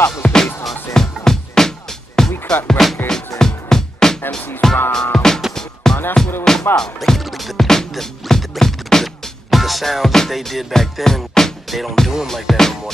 hop was based on samples. We cut records and MCs rhyme, and that's what it was about. The, the, the, the sounds that they did back then, they don't do them like that no more.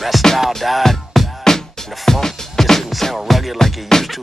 That style died, and the funk just didn't sound rugged like it used to.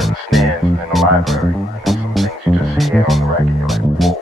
Certain snares in the library. And there's some things you just hear on the record. You're like, whoa.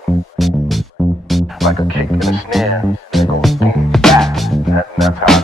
Like a kick and a snare. And it goes boom, back. That, that's how